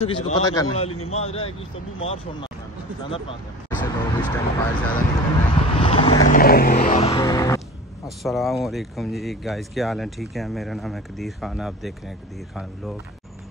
تو کسی کو پتہ کرنا والی نماز رہے گی تو بیمار چھوڑنا ہے۔ زیادہ پاس ہے۔ ایسے لوگ اس ٹائم باہر زیادہ نکل رہے ہیں السلام علیکم جی گائز کیا حال ہیں؟ ٹھیک ہے میرا نام ہے قدیر خان آپ دیکھ رہے ہیں قدیر خان لوگ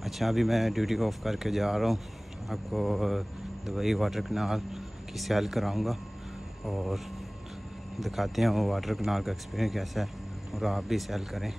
اچھا ابھی میں ڈیوٹی آف کر کے جا رہا ہوں۔ آپ کو دبئی واٹر کنال کی سیل کراؤں گا اور دکھاتے ہیں وہ واٹر کنال کا ایکسپیرینس کیسا ہے اور آپ بھی سیل کریں۔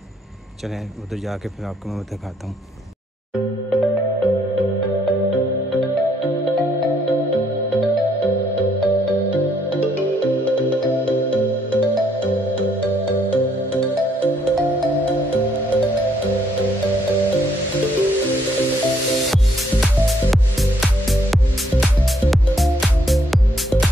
چلیں ادھر جا کے پھر آپ کو میں دکھاتا ہوں۔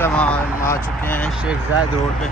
اچھا ہم آ چکے ہیں شیخ زائد روڈ پہ،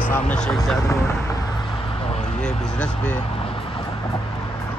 سامنے شیخ زائد روڈ۔ اور یہ بزنس پہ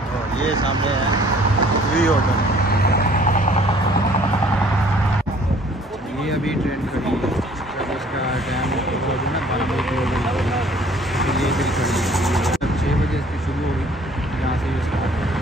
اور یہ سامنے ہے۔ وی ہوٹل یہ ابھی ٹرین کھڑی ہے۔ جب اس کا ٹائم جو نا بارہ بجے کی ہو گئی تو یہ ادھر کھڑی ہے جب چھ بجے اس کی شروع ہوئی یہاں سے یہ اسٹارٹ ہوئی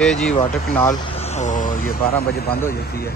یہ جی واٹر کنال اور یہ بارہ بجے بند ہو جاتی ہے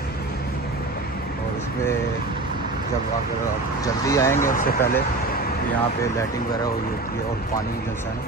اور اس پہ جب اگر آپ جلدی آئیں گے اس سے پہلے یہاں پہ لائٹنگ وغیرہ ہو ہوتی ہے اور پانی جیسا ہے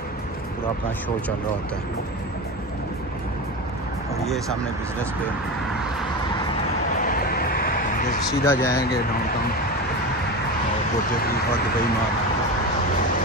پورا اپنا شو چل رہا ہوتا ہے اور یہ سامنے بزنس پہ سیدھا جائیں گے ڈاؤن ٹاؤن اور بوٹے اور دبئی مال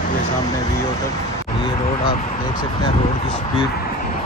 یہ سامنے وی ہوٹل یہ روڈ آپ دیکھ سکتے ہیں روڈ کی سپیڈ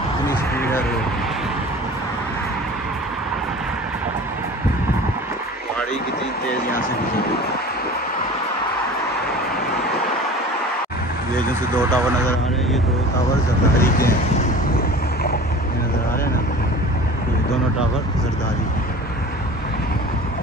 کتنی سپیڈ ہے گاڑی کتنی تیز یہاں سے گزر یہ جو دو ٹاور نظر آ رہے ہیں، یہ دو ٹاور زرداری کے ہیں۔ یہ نظر آ رہے ہیں نا؟ یہ دونوں ٹاور زرداری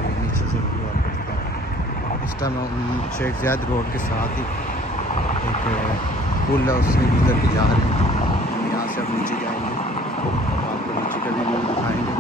یہ نیچے سے view آپ کو دکھاؤں اس ٹائم شیخ زیاد روڈ کے ساتھ ہی ایک پل ہے، اس سے گزر کے جا رہے ہیں۔ یہاں سے اب نیچے جائیں آپ کو نیچے کا بھی ویو دکھائیں گے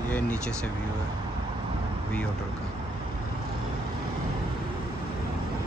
یہ نیچے سے ویو ہے وی ہوٹل کا۔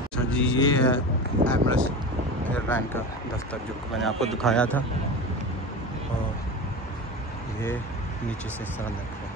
اچھا جی یہ ہے ایمرس ایئر لائن کا دفتر جو میں نے آپ کو دکھایا تھا۔ اور یہ نیچے سے اس طرح لگ ہے۔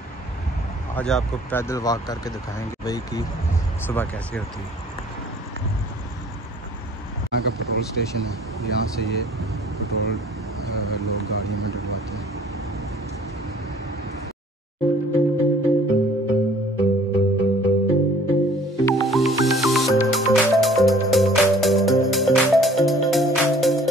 آج آپ کو پیدل واک کر کے دکھائیں گے بھائی کی صبح کیسے ہوتی ہے۔ یہاں کا پٹرول اسٹیشن ہے۔ یہاں سے یہ پٹرول لوگ گاڑیوں میں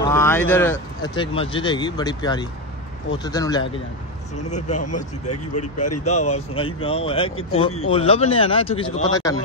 ہاں ادھر اتنے ایک مسجد ہے جی، بڑی پیاری۔ اتنے تینوں لے کے جانا۔ سن دے مسجد ہے بڑی پیاری۔ دا آواز سنائی ہو ہے کتے بھی۔ تو کسی کو پتہ جی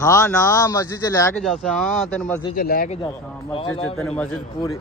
ہاں مسجد چ لے کے جاسا ہاں مسجد چ لے کے جاسا مسجد مسجد پوری۔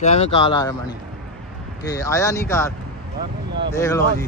کیویں کال آیا منی کہ آیا نہیں کار دیکھ لو جی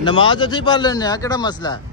نماز اتھی پڑھ لینے ہیں کیڑا مسئلہ ہے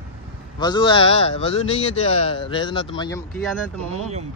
وضو ہے وضو نہیں ہے تے ریزنا تمیم کی آندے تمیم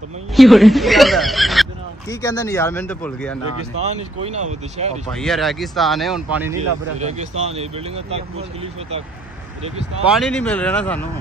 کی کہندے نے یار میں تو بھول گیا نا ریگستان کوئی نہ ہو تے شہر بھائی ریگستان ہے ہن پانی نہیں لب رہا ریگستان ہے بلڈنگ تک پوچھ تک ریگستان پانی نہیں مل رہا نا سانو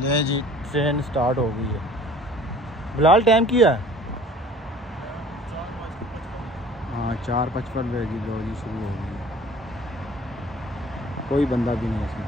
لے جی ٹرین سٹارٹ ہو گئی ہے بلال ٹائم کی ہے ہاں چار پچپن پہ کی لو جی شروع ہو گئی۔ کوئی بندہ بھی نہیں اس میں۔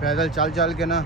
پیدل چل چل کے نا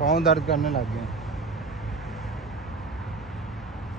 پاؤں درد کرنے لگ گئے۔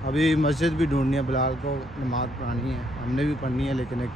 ابھی مسجد بھی ڈھونڈنی ہے، بلال کو نماز پڑھانی ہے۔ ہم نے بھی پڑھنی ہے، لیکن ایک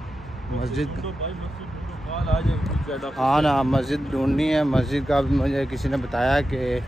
مسجد تو بھائی مسجد ڈھونڈو، کال آ جائے کچھ زیادہ ہاں نا مسجد ڈھونڈنی ہے۔ مسجد کا مجھے کسی نے بتایا کہ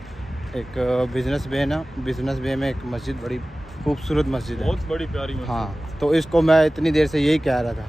ایک بزنس بے نا۔ بزنس بے میں ایک مسجد بڑی خوبصورت مسجد ہے۔ بہت بڑی پیاری مسجد۔ ہاں تو اس کو میں اتنی دیر سے یہی کہہ رہا تھا۔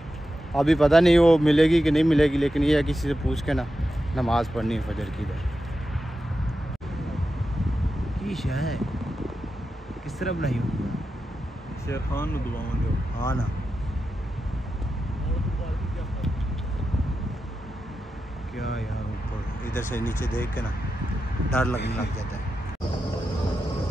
ابھی پتہ نہیں وہ ملے گی کہ نہیں ملے گی لیکن یہ ہے کسی سے پوچھ کے نا نماز پڑھنی ہے فجر کی ادھر۔ کی شہ ہے؟ کس طرح بنائی ہوگی شیر خان دیو ہاں نا۔ کیا یار اوپر۔ ادھر سے نیچے دیکھ کے نا ڈر لگنے لگ جاتا ہے۔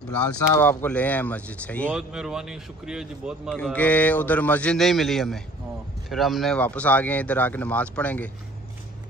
بلال صاحب آپ کو لے آئے مسجد صحیح؟ بہت مہربانی شکریہ جی بہت مزہ کیونکہ ادھر مسجد نہیں ملی ہمیں۔ ہاں۔ پھر ہم نے واپس آ گئے ہیں ادھر آ کے نماز پڑھیں گے۔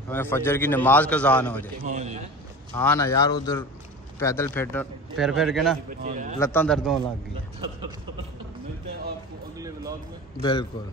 ہمیں فجر کی نماز کا ذہن ہو جائے۔ ہاں جی۔ ہاں نا یار ادھر پیدل پھر پھر کے نا لتاں دردوں لگ گئی۔ اگلے ولاگ میں۔ بالکل۔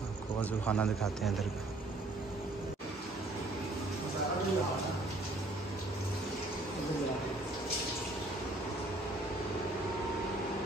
آپ کو وضو خانہ دکھاتے ہیں ادھر۔ کا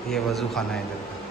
یہ وضو خانہ ہے ادھر۔